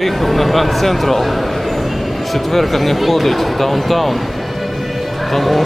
Приїхав на Гранд Централ. Четверка не ходить в даунтаун. Тому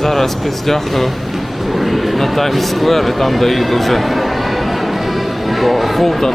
зараз пиздяхаю на Таймс Сквер і там доїду вже до Фултон.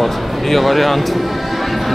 От. Є варіант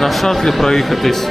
на шатлі проїхатись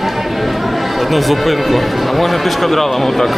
одну зупинку. А можна пішкадралом отак.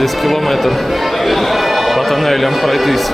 Десь кілометр по тоннелям пройтись.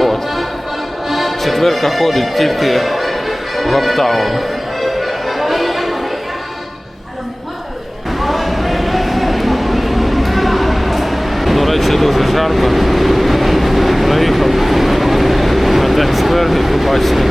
От. Четверка ходить тільки в Аптаун. До речі, дуже жарко. Проїхав на Таймсквер, як ви бачите.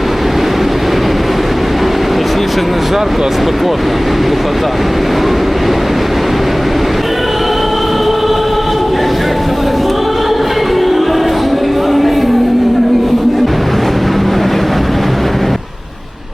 Точніше не жарко, а спекотно, духота.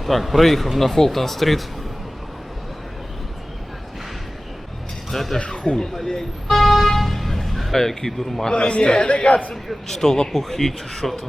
Так, проїхав на Фолтон Стріт. Це ж хуй. А який дурман росте. Чи то лопухи, чи що то.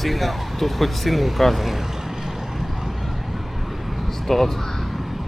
Ціни. Тут хоч ціни вказані. Стот.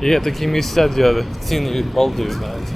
Є такі місця, де ціни від балди, знаєте.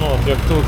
Ну, от як тут.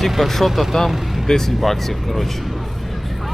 Типа що-то там 10 баксів, коротше.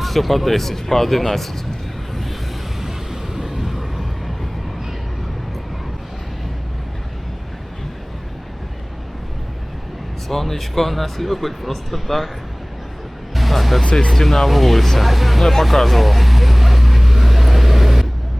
Все по 10, по 11. Сонечко нас любить просто так. Так, а це стіна вулиця. Ну я показував.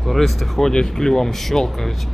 Туристи ходять, клювом щелкають.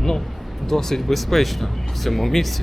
Ну, досить безпечно в цьому місці.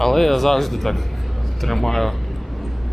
Але я завжди так тримаю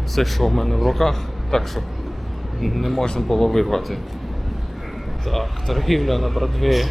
все, що в мене в руках, так щоб не можна було вирвати. Так, торгівля на Бродвеї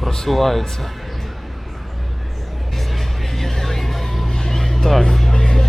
просувається. Так,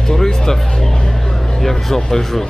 туристів як жопа жив.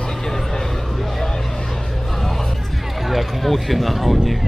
Як мухи на говні.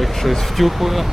Як щось втюхує.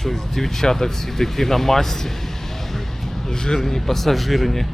Щось дівчата всі такі на масті. Жирні, пасажирні.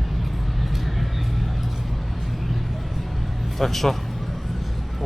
Так що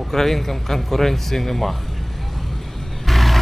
українкам конкуренції нема.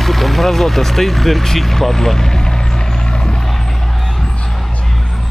Сука, мразота стоїть дерчить, падла.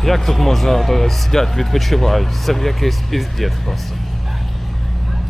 Як тут можна ото сидять, відпочивають? Це якийсь піздець просто.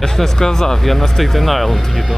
Я ж не сказав, я на Staten Island їду.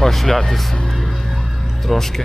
Пошлятись. Трошки.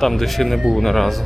Там, де ще не був ні разу.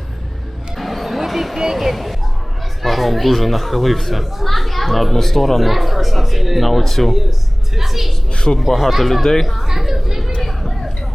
Паром дуже нахилився на одну сторону, на оцю. Тут багато людей.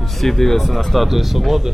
І всі дивляться на статую свободи.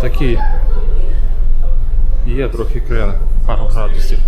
Такий є трохи крен, пару градусів.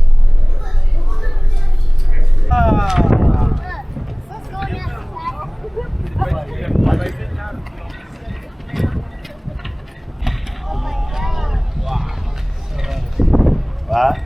What?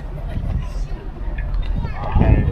Okay.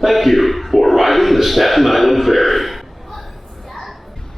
Thank you for riding the Staten Island Ferry.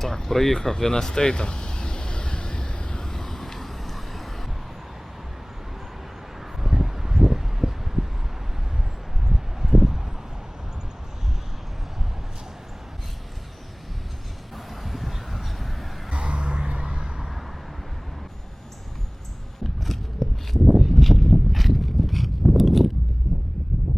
Так, проїхав я на стейтом.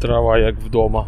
Трава як вдома.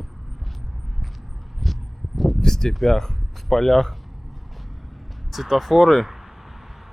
В степях, в полях. світофори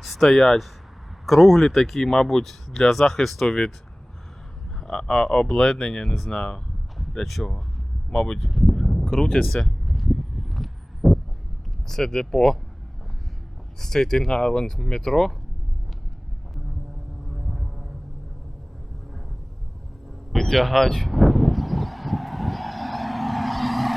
стоять. Круглі такі, мабуть, для захисту від обладнання, не знаю для чого. Мабуть, крутяться. Це депо Staten Island метро. Витягач.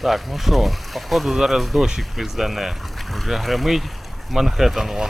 Так, ну що, походу зараз дощик пиздане. Вже гримить Манхеттен вон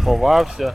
сховався.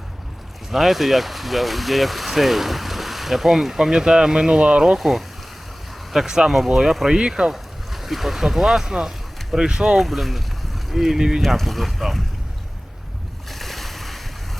Знаєте, як я, я як цей. Я пам'ятаю минулого року так само було. Я проїхав, типу все класно, прийшов, блін, і лівіняку застав.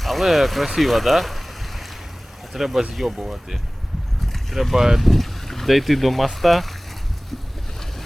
Але красиво, да? Треба зйобувати. Треба дійти до моста.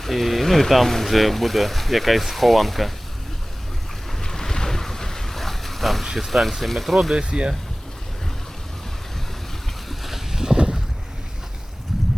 І, ну і там вже буде якась схованка. Там ще станція метро десь є.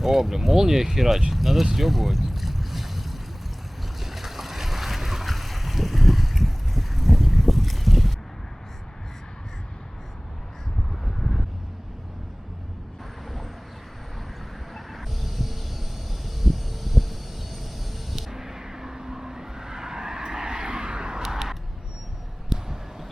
О, блин, молния херачит, надо стёбывать.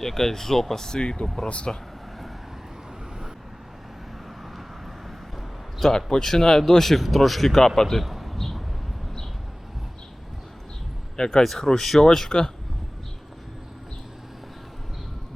Якась жопа світу просто. Так, починає дощик трошки капати. Якась хрущовочка.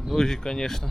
Дощик, звісно.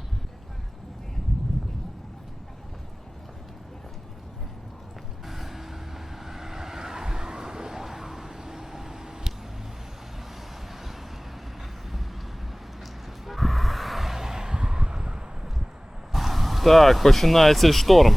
Так, починається шторм.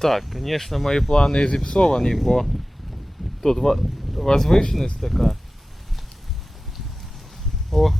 Так, конечно, мої плани зіпсовані, бо тут ва- возвишеність така. О.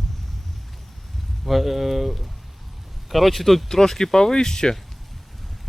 Ва- е, Коротше, тут трошки повище.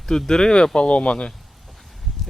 Тут дерева поломані.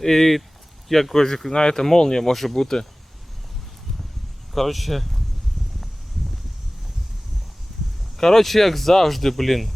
І якось, знаєте, молнія може бути. Коротше. Коротше, як завжди, блін.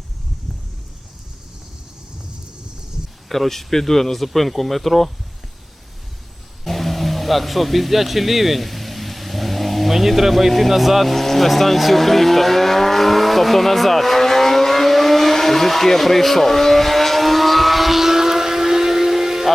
Коротше, піду я на зупинку метро. Так, що, піздячий лівень. Мені треба йти назад на станцію Кліфтон. Тобто назад. Звідки я прийшов.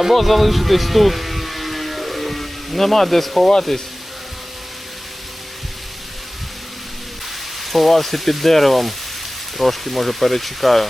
Або залишитись тут. Нема де сховатись. Сховався під деревом. Трошки може перечекаю.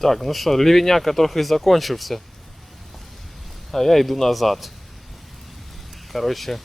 Так, ну що, лівіняка трохи закончився. А я йду назад. Коротше,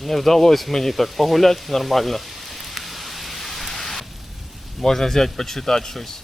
не вдалося мені так погуляти нормально. Можна взяти почитати щось.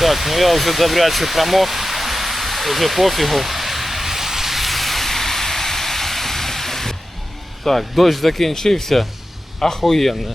Так, ну я вже добряче промок, вже пофігу. Так, дощ закінчився. Ахуєнно.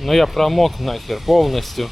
Ну я промок нахер повністю.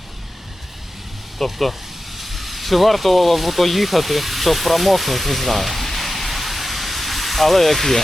Тобто, чи варто було то їхати, щоб промокнути, не знаю. Але як є.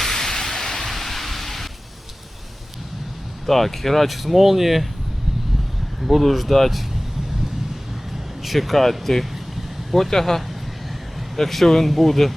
Так, херач з молнії. Буду ждати. Чекати потяга, якщо він буде.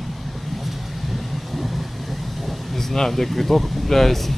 Не знаю, де квиток купляється.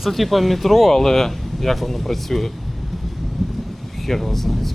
Це типа метро, але як воно працює? Хер його знає.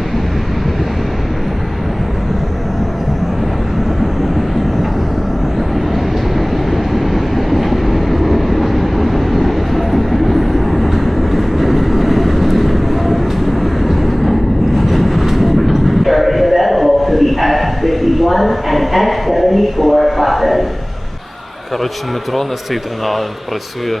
Коротше, метро не стоїть на працює.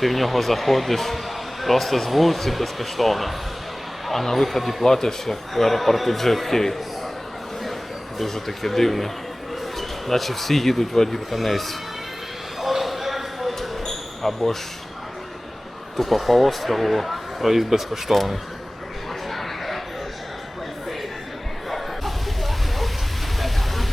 Ти в нього заходиш просто з вулиці безкоштовно а на виході платиш як в аеропорту JFK. Дуже таке дивне. Наче всі їдуть в один конець. Або ж тупо по острову проїзд безкоштовний.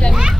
Так,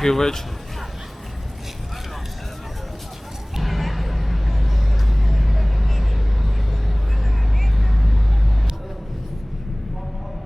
такий вечір.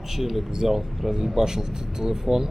Челик взял, разъебашил т- телефон,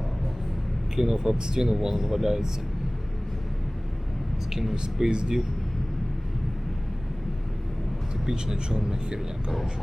кинув об стіну, вон он валяється. Скинув спиздів. Типічна чорна херня, короче.